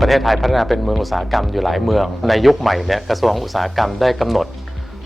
ประเทศไทยพัฒนาเป็นเมืองอุตสาหกรรมอยู่หลายเมือง ในยุคใหม่เนี่ยกระทรวงอุตสาหกรรมได้กำหนด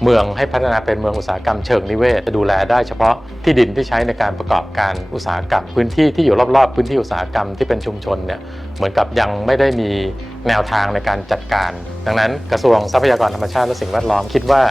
เมืองให้พัฒนาเป็นเมืองอุตสาหกรรมเชิงนิเวศจะดูแลได้เฉพาะที่ดินที่ใช้ในการประกอบการอุตสาหกรรมพื้นที่ที่อยู่รอบๆ พื้นที่อุตสาหกรรมที่เป็นชุมชนเนี่ยเหมือนกับยังไม่ได้มีแนวทางในการจัดการ ดังนั้นกระทรวงทรัพยากรธรรมชาติและสิ่งแวดล้อมคิดว่า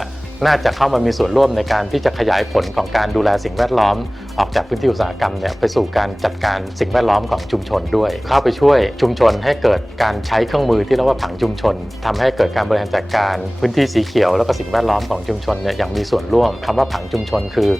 น่าจะเข้ามามีส่วนร่วมในการที่จะขยายผลของการดูแลสิ่งแวดล้อม ออกจากพื้นที่อุตสาหกรรมเนี่ยไปสู่การจัดการสิ่งแวดล้อมของชุมชนด้วย เข้าไปช่วยชุมชนให้เกิดการใช้เครื่องมือที่เรียกว่าผังชุมชนทำให้เกิดการบริหารจัดการพื้นที่สีเขียวแล้วก็สิ่งแวดล้อมของชุมชนเนี่ยอย่างมีส่วนร่วมคำว่าผังชุมชนคือ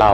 เรา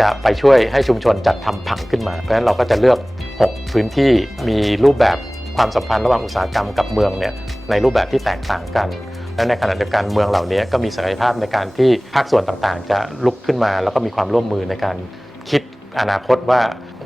จะไปช่วยให้ชุมชนจัดทำผังขึ้นมาเพราะฉะนั้นเราก็จะเลือก 6 พื้นที่มีรูปแบบความสัมพันธ์ระหว่างอุตสาหกรรมกับเมืองเนี่ยในรูปแบบที่แตกต่างกัน และในขณะเดียวกันเมืองเหล่านี้ก็มีศักยภาพในการที่ภาคส่วนต่างๆ จะลุกขึ้นมา แล้วก็มีความร่วมมือในการคิดอนาคตว่า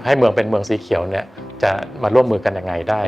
ให้เมืองเป็นเมืองสีเขียวเนี่ยจะมาร่วมมือกันยังไงได้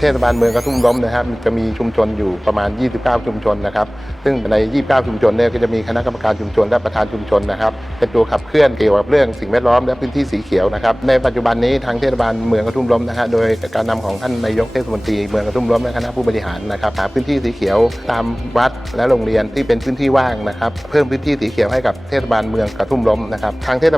เทศบาลเมืองกระทุ่มล้มนะครับจะมีชุมชนอยู่ประมาณ 29 ชุมชนนะครับ ซึ่งใน 29 ชุมชนเนี่ยก็จะมีคณะกรรมการชุมชนและประธานชุมชนนะครับเป็นตัวขับเคลื่อนเกี่ยวกับเรื่องสิ่งแวดล้อมและพื้นที่สีเขียวนะครับในปัจจุบันนี้ทางเทศบาลเมืองกระทุ่มล้มนะฮะโดยการนำของท่านนายกเทศมนตรีเมืองกระทุ่มล้มและคณะผู้บริหารนะครับหาพื้นที่สีเขียวตามวัดและโรงเรียนที่เป็นพื้นที่ว่างนะครับเพิ่มพื้นที่สีเขียวให้กับเทศบาลเมืองกระทุ่มล้มนะครับทางเทศ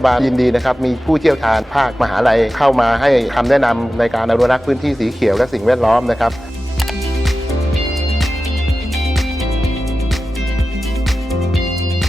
บาลยินดีนะครับมีผู้เชี่ยวชาญภาคมหาลัยเข้ามาให้คำแนะนำในการอนุรักษ์พื้นที่สีเขียวและสิ่งแวดล้อมนะครับ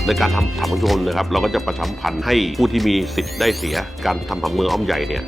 ในการทำผังเมืองชนนะครับเราก็จะประชาสัมพันธ์ให้ผู้ที่มีสิทธิ์ได้เสีย การทำผังเมืองอ้อมใหญ่เนี่ย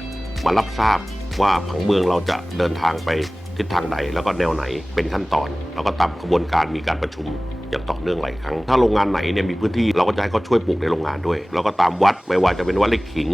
มารับทราบว่าผังเมืองเราจะเดินทางไปทิศทางใด แล้วก็แนวไหนเป็นขั้นตอน แล้วก็ตามกระบวนการมีการประชุมอย่างต่อเนื่องหลายครั้ง ถ้าโรงงานไหนเนี่ยมีพื้นที่เราก็จะให้เขาช่วยปลูกในโรงงานด้วย แล้วก็ตามวัดไม่ว่าจะเป็นวัดเล็กขิง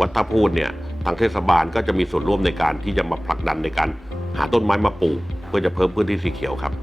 วัดท่าพูดเนี่ยทางเทศบาลก็จะมีส่วนร่วมในการที่จะมาผลักดันในการ หาต้นไม้มาปลูกเพื่อจะเพิ่มพื้นที่สีเขียวครับ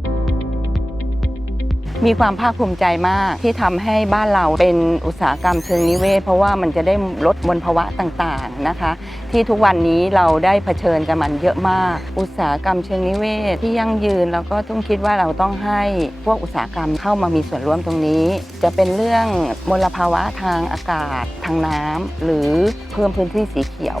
มีความภาคภูมิใจมากที่ทำให้บ้านเราเป็นอุตสาหกรรมเชิงนิเวศ เพราะว่ามันจะได้ลดมลภาวะต่างๆนะคะ ที่ทุกวันนี้เราได้เผชิญกับมันเยอะมาก อุตสาหกรรมเชิงนิเวศ ที่ยั่งยืนแล้วก็ต้องคิดว่าเราต้องให้พวกอุตสาหกรรมเข้ามามีส่วนร่วมตรงนี้ จะเป็นเรื่องมลภาวะทางอากาศทางน้ำหรือเพิ่มพื้นที่สีเขียว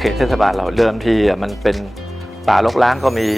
เขตเทศบาลเราเดิมทีอะมันเป็นป่ารกร้างก็มี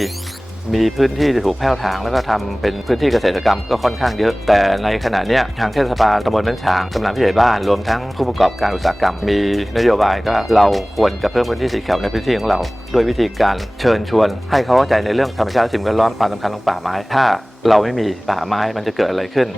มีพื้นที่ที่ถูกแผ้วถางแล้วก็ทำเป็นพื้นที่เกษตรกรรมก็ค่อนข้างเยอะ แต่ในขณะนี้ทางเทศบาลตำบลนั้นฉางกำนันผู้ใหญ่บ้าน รวมทั้งผู้ประกอบการอุตสาหกรรม มีนโยบายก็เราควรจะเพิ่มพื้นที่สีเขียวในพื้นที่ของเรา ด้วยวิธีการเชิญชวน ให้เขาเข้าใจในเรื่องธรรมชาติสิ่งแวดล้อมความสำคัญของป่าไม้ ถ้าเราไม่มีป่าไม้มันจะเกิดอะไรขึ้น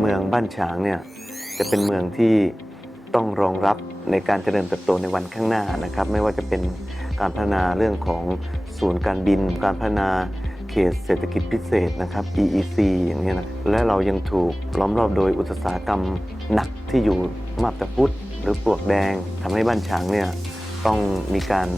เมืองบ้านฉางเนี่ยจะเป็นเมืองที่ต้องรองรับในการเจริญเติบโตในวันข้างหน้านะครับ ไม่ว่าจะเป็นการพัฒนาเรื่องของศูนย์การบิน การพัฒนาเขตเศรษฐกิจพิเศษนะครับ EEC อย่างนี้นะและเรายังถูกล้อมรอบโดยอุตสาหกรรมหนักที่อยู่มาบตาพุธหรือปลวกแดงทำให้บ้านฉางเนี่ยต้องมีการ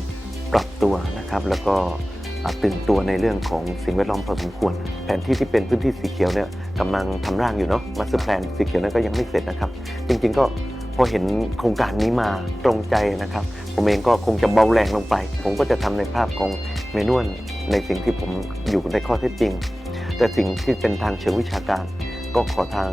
ปรับตัวนะครับ แล้วก็ ตื่นตัวในเรื่องของสิ่งแวดล้อมพอสมควร แผนที่ที่เป็นพื้นที่สีเขียวเนี่ยกำลังทำร่างอยู่เนาะมาสเตอร์แพลนสีเขียวนั้นก็ยังไม่เสร็จนะครับ จริงๆก็พอเห็นโครงการนี้มาตรงใจนะครับ ผมเองก็คงจะเบาแรงลงไป ผมก็จะทำในภาพของเมนวลในสิ่งที่ผมอยู่ในข้อเท็จจริง แต่สิ่งที่เป็นทางเชิงวิชาการ ก็ขอทาง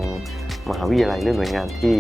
มหาวิทยาลัยหรือหน่วยงานที่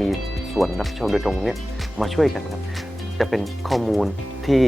มีส่วนรับผิดชอบโดยตรงเนี้ยมาช่วยกันครับ จะเป็นข้อมูลที่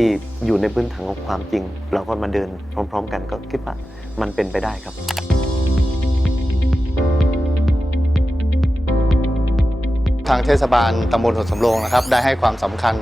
อยู่ในพื้นฐานของความจริง เราก็มาเดินพร้อม ๆ กันก็คิดว่ามันเป็นไปได้ครับทางเทศบาลตำบลหัวสำโรงนะครับ ได้ให้ความสำคัญ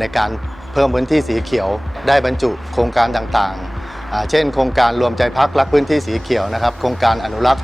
ในการเพิ่มพื้นที่สีเขียว ได้บรรจุโครงการต่างๆ เช่น โครงการรวมใจพักรักพื้นที่สีเขียวนะครับ โครงการอนุรักษ์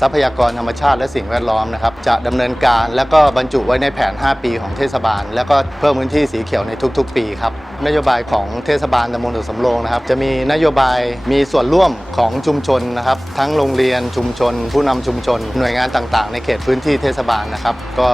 ทรัพยากรธรรมชาติและสิ่งแวดล้อมนะครับจะดำเนินการและก็บรรจุไว้ในแผน 5 ปีของเทศบาล แล้วก็เพิ่มพื้นที่สีเขียวในทุก ๆ ปีครับนโยบายของเทศบาลตำบลหัวสำโรงนะครับจะมีนโยบายมีส่วนร่วมของชุมชนนะครับทั้งโรงเรียนชุมชน ผู้นำชุมชน หน่วยงานต่างๆ ในเขตพื้นที่เทศบาลนะครับ ก็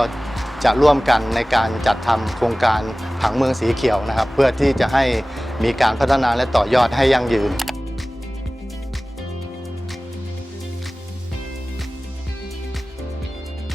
จะร่วมกันในการจัดทำโครงการผังเมืองสีเขียวนะครับ เพื่อที่จะให้มีการพัฒนาและต่อยอดให้ยั่งยืน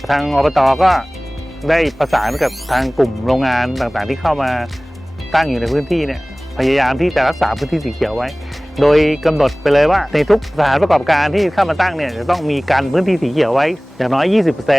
ทางอบตก็ได้ประสานกับทางกลุ่มโรงงานต่างๆ ที่เข้ามาตั้งอยู่ในพื้นที่เนี่ยพยายามที่จะรักษาพื้นที่สีเขียวไว้ โดยกำหนดไปเลยว่า ในทุกสถานประกอบการที่เข้ามาตั้งเนี่ยจะต้องมีการพื้นที่สีเขียวไว้ อย่างน้อย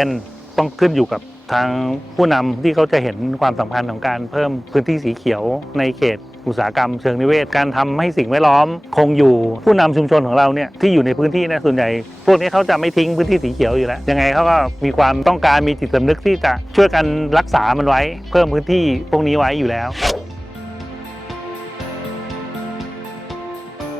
20%ต้องขึ้นอยู่กับทางผู้นำที่เขาจะเห็นความสำคัญของการเพิ่มพื้นที่สีเขียวในเขต อุตสาหกรรมเชิงนิเวศ การทำให้สิ่งแวดล้อมคงอยู่ผู้นำชุมชนของเราเนี่ยที่อยู่ในพื้นที่เนะส่วนใหญ่ พวกนี้เขาจะไม่ทิ้งพื้นที่สีเขียวอยู่แล้ว ยังไงเขาก็มีความต้องการมีจิตสำนึกที่จะช่วยกันรักษามันไว้ เพิ่มพื้นที่พวกนี้ไว้อยู่แล้ว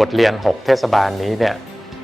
บทเรียน 6 เทศบาลนี้เนี่ย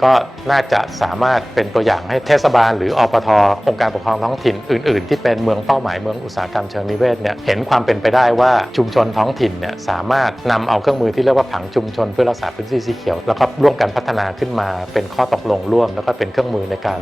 ก็น่าจะสามารถเป็นตัวอย่างให้เทศบาล หรืออปทองค์การปกครองท้องถิ่นอื่น ๆ ที่เป็นเมืองเป้าหมายเมืองอุตสาหกรรมเชิงนิเวศเนี่ยเห็นความเป็นไปได้ว่าชุมชนท้องถิ่นเนี่ยสามารถนำเอาเครื่องมือที่เรียกว่าผังชุมชนเพื่อรักษาพื้นที่สีเขียว แล้วก็ร่วมกันพัฒนาขึ้นมาเป็นข้อตกลงร่วม แล้วก็เป็นเครื่องมือในการ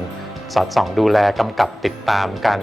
สอดส่องดูแลกำกับติดตามการ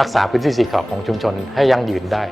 รักษาพื้นที่สีเขียวของชุมชนให้ยั่งยืนได้